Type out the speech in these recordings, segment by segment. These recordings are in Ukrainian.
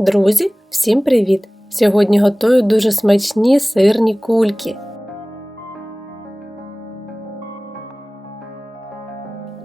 Друзі, всім привіт! Сьогодні готую дуже смачні сирні кульки.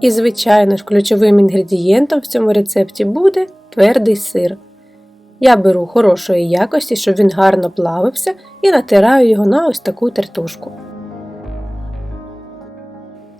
І, звичайно ж, ключовим інгредієнтом в цьому рецепті буде твердий сир. Я беру хорошої якості, щоб він гарно плавився, і натираю його на ось таку тертушку.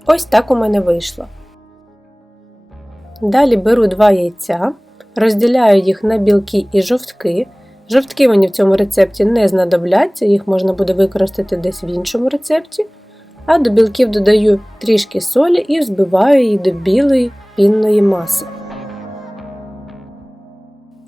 Ось так у мене вийшло. Далі беру два яйця, розділяю їх на білки і жовтки. Жовтки мені в цьому рецепті не знадобляться, їх можна буде використати десь в іншому рецепті. А до білків додаю трішки солі і взбиваю її до білої пінної маси.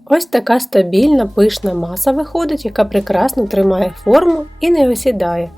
Ось така стабільна пишна маса виходить, яка прекрасно тримає форму і не осідає.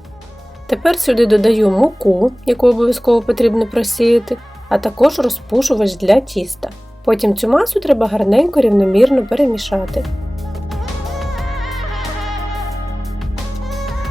Тепер сюди додаю муку, яку обов'язково потрібно просіяти, а також розпушувач для тіста. Потім цю масу треба гарненько рівномірно перемішати.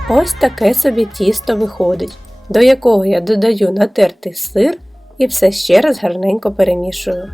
Ось таке собі тісто виходить, до якого я додаю натертий сир і все ще раз гарненько перемішую.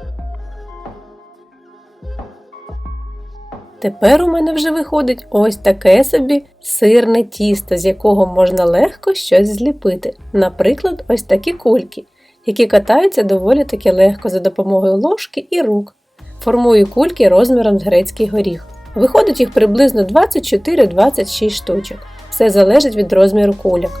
Тепер у мене вже виходить ось таке собі сирне тісто, з якого можна легко щось зліпити. Наприклад, ось такі кульки, які катаються доволі таки легко за допомогою ложки і рук. Формую кульки розміром з грецький горіх. Виходить їх приблизно 24-26 штучок. Все залежить від розміру куляк.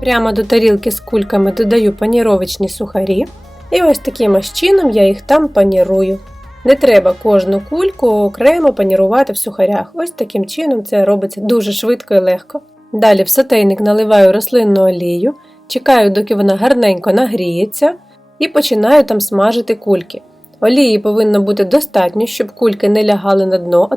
Прямо до тарілки з кульками додаю паніровочні сухарі. І ось таким ось чином я їх там панірую. Не треба кожну кульку окремо панірувати в сухарях. Ось таким чином це робиться дуже швидко і легко. Далі в сотейник наливаю рослинну олію, чекаю, доки вона гарненько нагріється, і починаю там смажити кульки. Олії повинно бути достатньо, щоб кульки не лягали на дно, а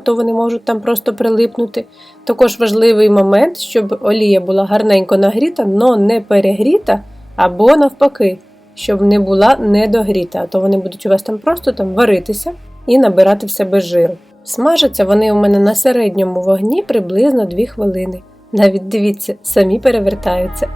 то вони можуть там просто прилипнути. Також важливий момент, щоб олія була гарненько нагріта, але не перегріта або навпаки, щоб не була недогріта, а то вони будуть у вас там просто там варитися і набирати в себе жиру. Смажаться вони у мене на середньому вогні приблизно 2 хвилини. Навіть дивіться, самі перевертаються.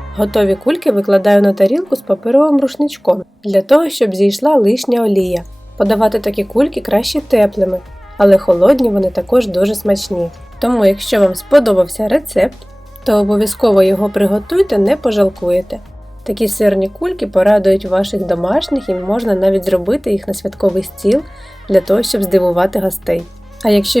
Готові кульки викладаю на тарілку з паперовим рушничком для того, щоб зійшла лишня олія. Подавати такі кульки краще теплими, але холодні вони також дуже смачні. Тому, якщо вам сподобався рецепт, то обов'язково його приготуйте, не пожалкуєте. Такі сирні кульки порадують ваших домашніх і можна навіть зробити їх на святковий стіл для того, щоб здивувати гостей. А якщо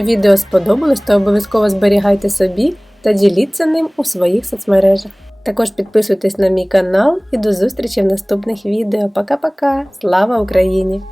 відео сподобалось, то обов'язково зберігайте собі та діліться ним у своїх соцмережах. Також підписуйтесь на мій канал і до зустрічі в наступних відео. Пока-пока! Слава Україні!